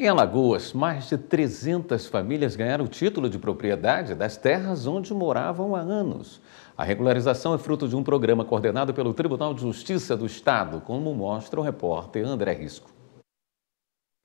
Em Alagoas, mais de 300 famílias ganharam o título de propriedade das terras onde moravam há anos. A regularização é fruto de um programa coordenado pelo Tribunal de Justiça do Estado, como mostra o repórter André Risco.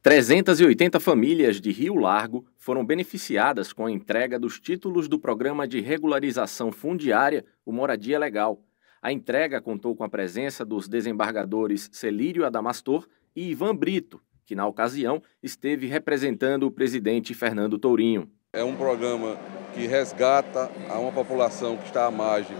380 famílias de Rio Largo foram beneficiadas com a entrega dos títulos do Programa de Regularização Fundiária, o Moradia Legal. A entrega contou com a presença dos desembargadores Celírio Adamastor e Ivan Brito, que na ocasião esteve representando o presidente Fernando Tourinho. É um programa que resgata a uma população que está à margem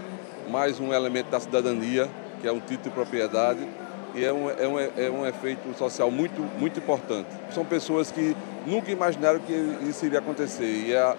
mais um elemento da cidadania, que é um título de propriedade, e é um, é um, é um efeito social muito, muito importante. São pessoas que nunca imaginaram que isso iria acontecer, e é,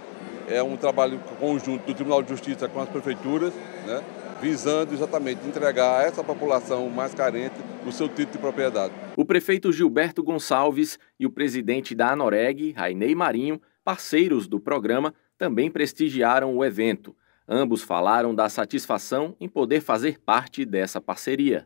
é um trabalho conjunto do Tribunal de Justiça com as prefeituras, né? visando exatamente entregar a essa população mais carente o seu título de propriedade. O prefeito Gilberto Gonçalves e o presidente da Anoreg, Rainei Marinho, parceiros do programa, também prestigiaram o evento. Ambos falaram da satisfação em poder fazer parte dessa parceria.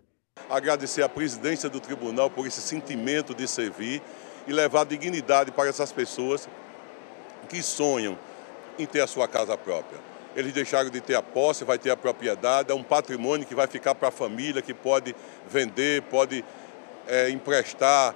Agradecer à presidência do tribunal por esse sentimento de servir e levar dignidade para essas pessoas que sonham em ter a sua casa própria. Eles deixaram de ter a posse, vai ter a propriedade, é um patrimônio que vai ficar para a família, que pode vender, pode é, emprestar,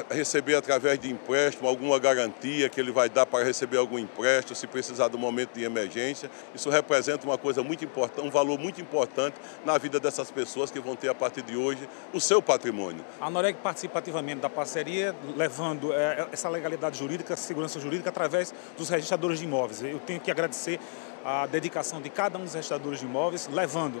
receber através de empréstimo alguma garantia que ele vai dar para receber algum empréstimo, se precisar do momento de emergência. Isso representa uma coisa muito importante, um valor muito importante na vida dessas pessoas que vão ter a partir de hoje o seu patrimônio. A Noreg participa ativamente da parceria, levando é, essa legalidade jurídica, segurança jurídica através dos registradores de imóveis. Eu tenho que agradecer a dedicação de cada um dos registradores de imóveis, levando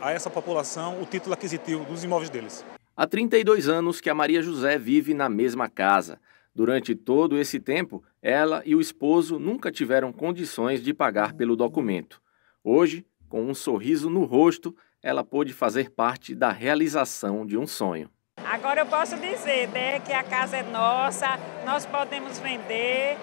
a essa população o título aquisitivo dos imóveis deles. Há 32 anos que a Maria José vive na mesma casa. Durante todo esse tempo, ela e o esposo nunca tiveram condições de pagar pelo documento. Hoje, com um sorriso no rosto, ela pôde fazer parte da realização de um sonho. Agora eu posso dizer né, que a casa é nossa, nós podemos vender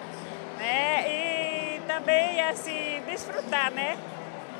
né, e também assim, desfrutar né,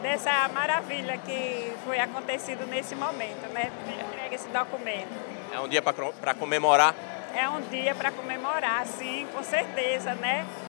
dessa maravilha que foi acontecido nesse momento, né? Entrega esse documento. É um dia para comemorar? É um dia para comemorar, sim, com certeza, né?